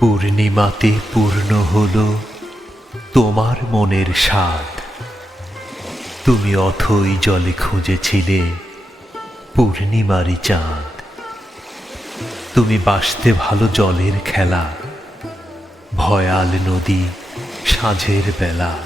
পূর্ণিমাতে পূর্ণ হল তোমার মনের স্বাদ। তুমি অথই জলে খুঁজেছিলে পূর্ণিমারি চাঁদ। তুমি বাসতে ভালো জলের খেলা, ভয়াল নদী সাঁঝের বেলা।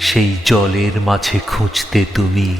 সেই জলের মাঝে খুঁজতে তুমি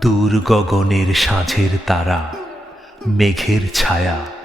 দূর গগনের সাঁঝের তারা, মেঘের ছায়া।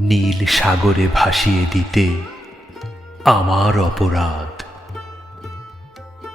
নীল সাগরে ভাসিয়ে দিতে আমার অপরাধ।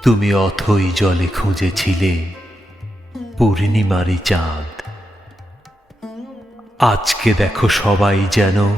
তুমি অথই জলে খুঁজেছিলে পূর্ণিমারি চাঁদ। আজকে দেখো সবাই যেন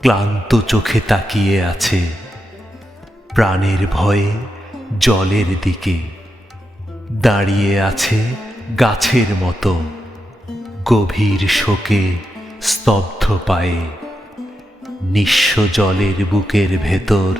ক্লান্ত চোখে তাকিয়ে আছে প্রাণের ভয়ে জলের দিকে। দাঁড়িয়ে আছে গাছের মতো গভীর শোকে স্তব্ধ পায়ে, নিঃস্ব জলের বুকের ভেতর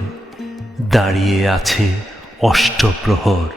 দাঁড়িয়ে আছে অষ্টপ্রহর।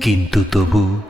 কিন্তু তবু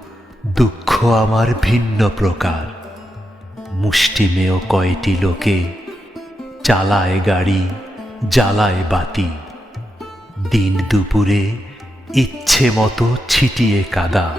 দুঃখ আমার ভিন্ন প্রকার। মুষ্টিমেয় কয়টি লোকে চালায় গাড়ি, জ্বালায় বাতি। দিন দুপুরে ইচ্ছে মতো ছিটিয়ে কাদা।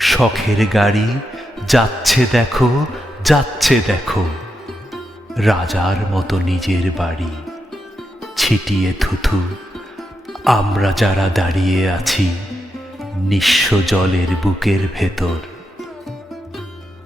শখের গাড়ি যাচ্ছে দেখো যাচ্ছে দেখো। রাজার মতো নিজের বাড়ি। ছিটিয়ে থুথু। আমরা যারা দাঁড়িয়ে আছি, নিঃস্ব জলের বুকের ভেতর।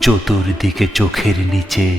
চতুর্দিকে চোখের নিচে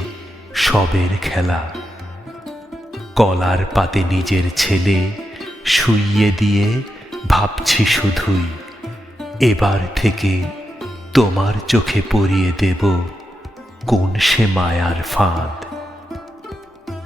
সবের খেলা। কলার পাতে নিজের ছেলে শুইয়ে দিয়ে ভাবছি শুধুই, এবার থেকে তোমার চোখে পরিয়ে দেব কোন সে মায়ার ফাঁদ?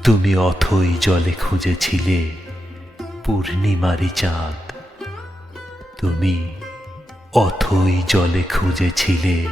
তুমি অথই জলে খুঁজেছিলে পূর্ণিমারি চাঁদ। তুমি অথই জলে খুঁজেছিলে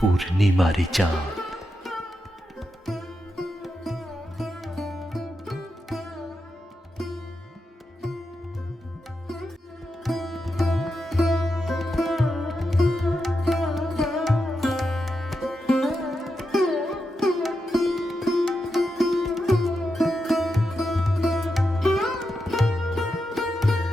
পূর্ণিমারি চাঁদ।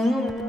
caminho